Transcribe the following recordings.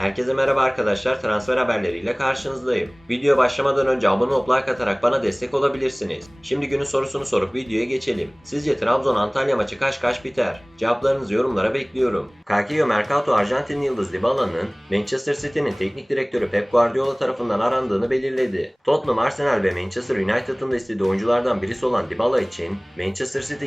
Herkese merhaba arkadaşlar. Transfer haberleriyle karşınızdayım. Video başlamadan önce abone olup like atarak bana destek olabilirsiniz. Şimdi günün sorusunu sorup videoya geçelim. Sizce Trabzon Antalya maçı kaç kaç biter? Cevaplarınızı yorumlara bekliyorum. Calcio Mercato Arjantin Yıldız Dybala'nın Manchester City'nin teknik direktörü Pep Guardiola tarafından arandığını belirledi. Tottenham, Arsenal ve Manchester United'ın da istediği oyunculardan birisi olan Dybala için Manchester City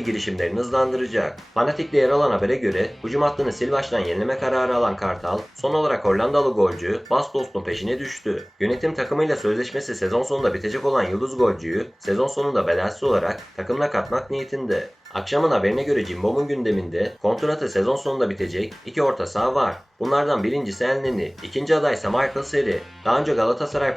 girişimlerini hızlandıracak. Fanatik'te yer alan habere göre hücum hattını sil yenileme kararı alan Kartal, son olarak Hollandalı golcü Bastos'un peşine düştü. Yönetim takımıyla sözleşmesi sezon sonunda bitecek olan Yıldız golcüyü sezon sonunda bedelsiz olarak takımına katmak niyetinde. Akşamın haberine göre Cimbom'un gündeminde kontratı sezon sonunda bitecek iki orta saha var. Bunlardan birincisi Elneny, ikinci aday ise Michael Seri. Daha önce Galatasaray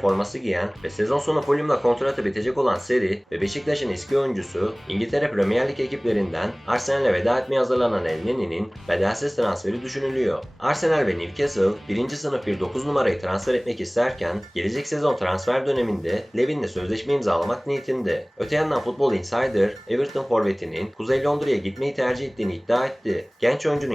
forması giyen ve sezon sonu Fulham'la kontratı bitecek olan Seri ve Beşiktaş'ın eski oyuncusu İngiltere Premier Lig ekiplerinden Arsenal'e veda etmeye hazırlanan Elneny'nin bedelsiz transferi düşünülüyor. Arsenal ve Newcastle birinci sınıf bir 9 numarayı transfer etmek isterken gelecek sezon transfer döneminde Levin'le sözleşme imzalamak niyetinde. Öte yandan Football Insider Everton forvetinin Kuzey Londra'ya gitmeyi tercih ettiğini iddia etti. Genç oyuncunun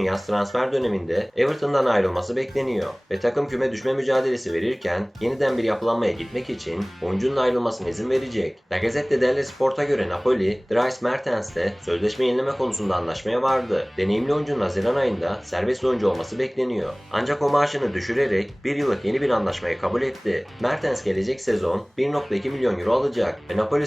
yaz transfer döneminde Everton'dan ayrılması bekleniyor ve takım küme düşme mücadelesi verirken yeniden bir yapılanmaya gitmek için oyuncunun ayrılmasına izin verecek. La Gazzetta dello Sport'a göre Napoli, Dries Mertens'le sözleşme yenileme konusunda anlaşmaya vardı. Deneyimli oyuncunun Haziran ayında serbest oyuncu olması bekleniyor. Ancak o maaşını düşürerek bir yıllık yeni bir anlaşmayı kabul etti. Mertens gelecek sezon 1.2 milyon euro alacak ve Napoli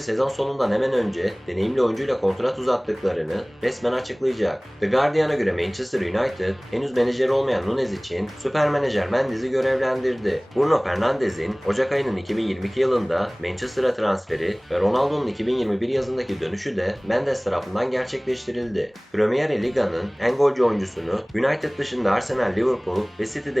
sezon sonundan hemen önce deneyimli oyuncuyla kontrat uzattıklarını resmen açıklayacak. The Guardian'a göre Manchester United henüz menajeri olmayan Nunez için süper menajer Mendes'i görevlendirdi. Bruno Fernandes'in Ocak ayının 2022 yılında Manchester'a transferi ve Ronaldo'nun 2021 yazındaki dönüşü de Mendes tarafından gerçekleştirildi. Premier Liga'nın en golcü oyuncusunu United dışında Arsenal, Liverpool ve City'de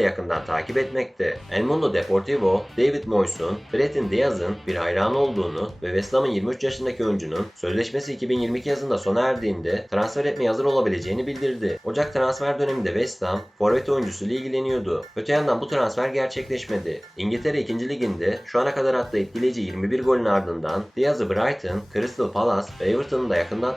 yakından takip etmekte. El Mundo Deportivo, David Moyes'un Breton Diaz'ın bir hayranı olduğunu ve West Ham'ın 23 yaşındaki oyuncunun sözleşmesi 2022 yazında sona erdiğinde transfer etmeye hazır olabileceğini bildirdi. Ocak transfer döneminde West Ham forvet oyuncusuyla ilgileniyordu. Öte yandan bu transfer gerçekleşmedi. İngiltere 2. Liginde şu ana kadar attığı etkileyici 21 golün ardından Diaz'ı Brighton, Crystal Palace ve Everton'un da yakından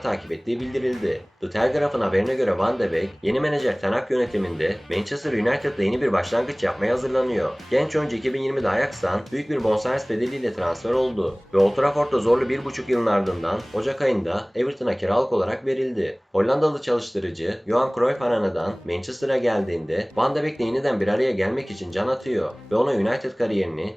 takip ettiği bildirildi. The Telegraph'ın haberine göre Van de Beek, yeni menajer Tanak yönetiminde Manchester United'da yeni bir başlangıç yapmaya hazırlanıyor. Genç oyuncu 2020'de Ajax'tan büyük bir bonservis bedeliyle transfer oldu ve Old Trafford'da zorlu 1,5 yılın ardından Ocak ayında Everton'a kiralık olarak verildi. Hollandalı çalıştırıcı Johan Cruyff Arena'dan Manchester'a geldiğinde Van de Beek'le yeniden bir araya gelmek için can atıyor ve ona United kariyerini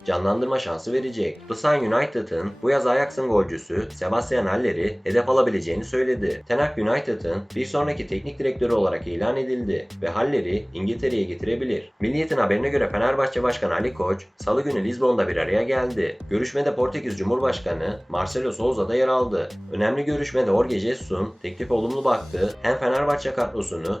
canlandırma şansı verecek. Sun United'ın bu yaz Ajax'ın golcüsü Sebastian Haller'i hedef alabileceğini söyledi. Tenak United'ın bir sonraki teknik direktörü olarak ilan edildi ve Haller'i İngiltere'ye getirebilir. Milliyet'in haberine göre Fenerbahçe Başkanı Ali Koç, Salı günü Lizbon'da bir araya geldi. Görüşmede Portekiz Cumhurbaşkanı Marcelo Souza da yer aldı. Önemli görüşmede Jorge Jesus'un teklife olumlu baktığı hem Fenerbahçe kadrosunu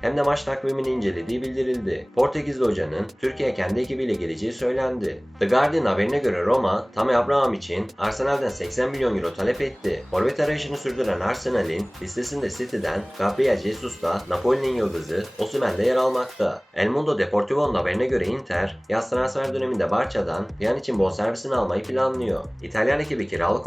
hem de maç takvimini incelediği bildirildi. Portekizli hocanın Türkiye kendi ekibiyle geleceği söylendi. The Guardian haberine göre Roma, Tammy Abraham için Arsenal'den 80 milyon euro talep etti. Forvet arayışını sürdüren Arsenal'in listesinde City'den Gabriel Jesus da Napoli'nin yıldızı Osimhen de yer almakta. El Mundo Deportivo'nun haberine göre Inter, yaz transfer döneminde Barça'dan Pjanic'in bonservisini almayı planlıyor. İtalyan ekibi kiralık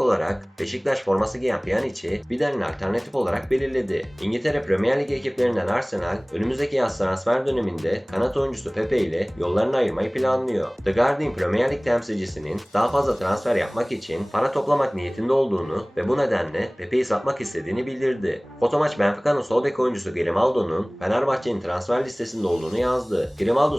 olarak Beşiktaş forması giyen Pjanic'i Vidal'in alternatif olarak belirledi. İngiltere Premier Lig ekiplerinden Arsenal, önümüzdeki yaz transfer döneminde kanat oyuncusu Pepe ile yollarını ayırmayı planlıyor. The Guardian Premier Lig temsilcisinin daha fazla transfer yapmak için para toplamak niyetinde olduğunu ve bu nedenle Pepe'yi satmak istediğini bildirdi. Fotomaç Benfica'nın sol bek oyuncusu Grimaldo'nun Fenerbahçe'nin transfer listesinde olduğunu yazdı. Grimaldo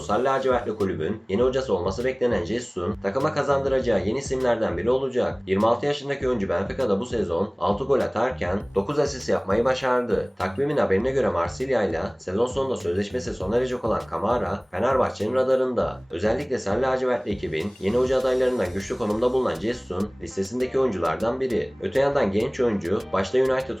Sarı Lacivertli kulübün yeni hocası olması beklenen Jesus'un takıma kazandıracağı yeni isimlerden biri olacak. 26 yaşındaki oyuncu Benfica'da bu sezon 6 gol atarken 9 asist yapmayı başardı. Takvimin haberine göre Marsilya ile sezon sonunda sözleşmesi sona erecek olan Kamara Fenerbahçe'nin radarında. Özellikle Sarı Lacivertli ekibin yeni hoca adaylarından güçlü konumda bulunan Jesus'un listesindeki oyunculardan biri. Öte yandan genç oyuncu başta United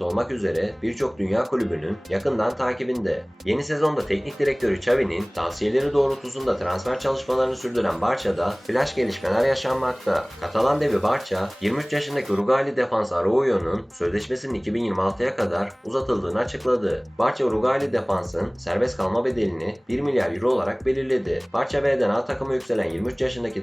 olmak üzere birçok dünya kulübünün yakından takibinde. Yeni sezonda teknik direktörü Xavi'nin tavsiyeleri doğrultusunda transfer çalışmalarını sürdüren Barça'da flash gelişmeler yaşanmakta. Katalan devi Barça, 23 yaşındaki Uruguaylı defans Araujo'nun sözleşmesinin 2026'ya kadar uzatıldığını açıkladı. Barça Uruguaylı defansın serbest kalma bedelini 1 milyar euro olarak belirledi. Barça B'den A takıma yükselen 23 yaşındaki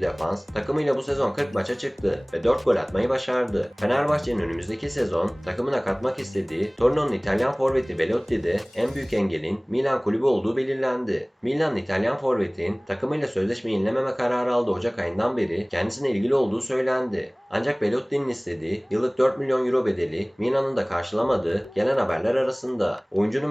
defans takımıyla bu sezon 40 maça çıktı ve 4 gol atmayı başardı. Fenerbahçe'nin önümüzdeki sezon takımına katmak istediği Torino'nun İtalyan forveti Belotti'de en büyük engelin Milan kulübü olduğu belirlendi. Milan İtalyan forvetin takımıyla sözleşme yenilememe kararı aldı Ocak ayından beri kendisine ilgili olduğu söylendi. Ancak Belotti'nin istediği yıllık 4 milyon euro bedeli Milan'ın da karşılamadığı gelen haberler arasında. Oyuncunun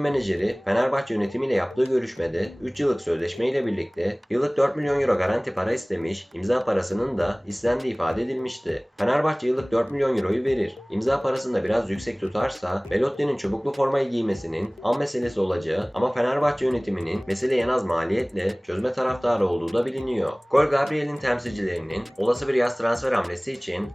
menajeri Fenerbahçe yönetimiyle yaptığı görüşmede 3 yıllık sözleşme ile birlikte yıllık 4 milyon euro garanti para istemiş, imza parasının da istendiği ifade edilmişti. Fenerbahçe yıllık 4 milyon euroyu verir. İmza parasını da biraz yüksek tutarsa Belotti'nin çubuklu formayı giymesinin an meselesi olacağı ama Fenerbahçe yönetiminin meseleyi en az maliyetle çözme taraftarı olduğu da biliniyor. Gol Gabriel'in temsilcilerinin olası bir yaz transfer hamlesi için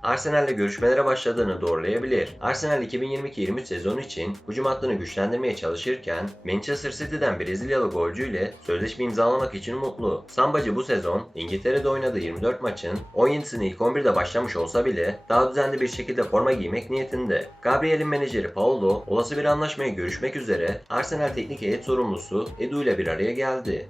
Arsenal'le görüşmelere başladığını doğrulayabilir. Arsenal 2022-23 sezonu için hücum hattını güçlendirmeye çalışırken Manchester City'den Brezilyalı golcüyle sözleşme imzalamak için mutlu. Sambacı bu sezon İngiltere'de oynadığı 24 maçın 17'sini ilk 11'de başlamış olsa bile daha düzenli bir şekilde forma giymek niyetinde. Gabriel'in menajeri Paulo olası bir anlaşmaya görüşmek üzere Arsenal teknik heyet sorumlusu Edu ile bir araya geldi.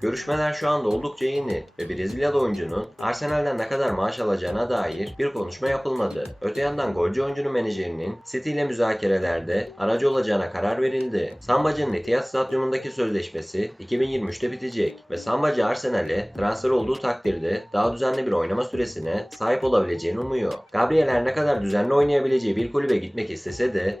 Görüşmeler şu anda oldukça yeni ve Brezilyalı oyuncunun Arsenal'den ne kadar maaş alacağına dair bir konuşma yapılmadı. Öte yandan golcü oyuncunun menajerinin City ile müzakerelerde aracı olacağına karar verildi. Sambacı'nın Etihad Stadyumundaki sözleşmesi 2023'te bitecek ve Sambacı Arsenal'e transfer olduğu takdirde daha düzenli bir oynama süresine sahip olabileceğini umuyor. Gabriel her ne kadar düzenli oynayabileceği bir kulübe gitmek istese de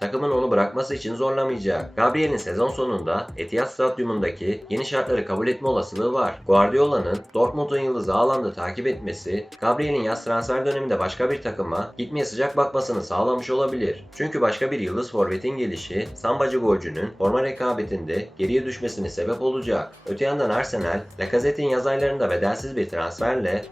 takımın onu bırakması için zorlamayacak. Gabriel'in sezon sonunda Etihad Stadyumundaki yeni şartları kabul etme olasılığı var. Guardiola'nın Dortmund'un yıldızı Haaland'ı takip etmesi, Gabriel'in yaz transfer döneminde başka bir takıma gitmeye sıcak bakmasını sağlamış olabilir. Çünkü başka bir yıldız forvetin gelişi Sambacı golcünün forma rekabetinde geriye düşmesine sebep olacak. Öte yandan Arsenal, Lacazette'in yaz aylarında bedelsiz bir transferle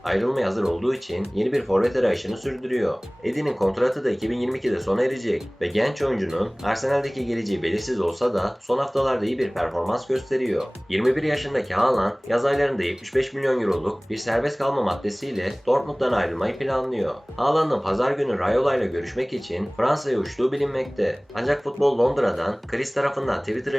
ayrılmaya hazır olduğu için yeni bir forvet arayışını sürdürüyor. Eddie'nin kontratı da 2022'de sona erecek ve genç oyuncunun Arsenal'deki geleceği belirsiz olsa da son haftalarda iyi bir performans gösteriyor. 21 yaşındaki Haaland yaz aylarında 75 milyon euroluk bir serbest kalma maddesiyle Dortmund'dan ayrılmayı planlıyor. Haaland'ın pazar günü Raiola ile görüşmek için Fransa'ya uçtuğu bilinmekte. Ancak futbol Londra'dan Chris tarafından Twitter'a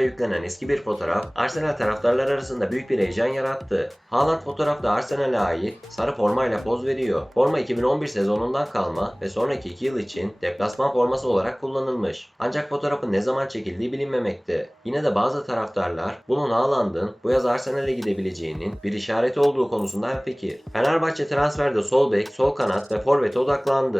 yüklenen eski bir fotoğraf Arsenal taraftarlar arasında büyük bir heyecan yarattı. Haaland fotoğrafta Arsenal'e ait sarı formayla poz veriyor. Forma 2011 sezonundan kalma ve sonraki 2 yıl için deplasman forması olarak kullanılmış. Ancak fotoğrafın ne zaman çekildiği bilinmemekte. Yine de bazı taraftarlar bunun Haaland'ın bu yaz Arsenal'e gidebileceğinin bir işareti olduğu konusunda hemfikir. Fenerbahçe transferde sol bek, sol kanat ve forvete odaklandı.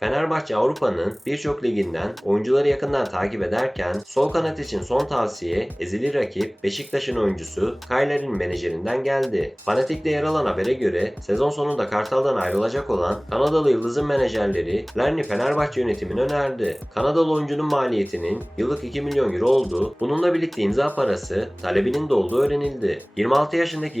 Fenerbahçe Avrupa'nın birçok liginden oyuncuları yakından takip ederken sol kanat için son tavsiye ezili rakip Beşiktaş'ın oyuncusu Kayler'in menajerinden geldi. Fanatik'te yer alan habere göre sezon sonunda Kartal'dan ayrılacak olan Kanadalı Yıldız'ın menajerleri Lerni Fenerbahçe yönetimine önerdi. Kanadalı oyuncunun maliyetinin yıllık 2 milyon euro olduğu, bununla birlikte imza parası talebinin de olduğu öğrenildi. 26 yaşındaki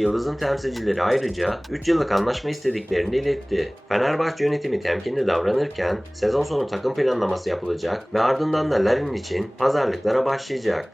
Yıldız'ın temsilcileri ayrıca 3 yıllık anlaşma istediklerini iletti. Fenerbahçe yönetimi temkinli davranırken sezon sonu takım planlaması yapılacak ve ardından da Larin için pazarlıklara başlayacak.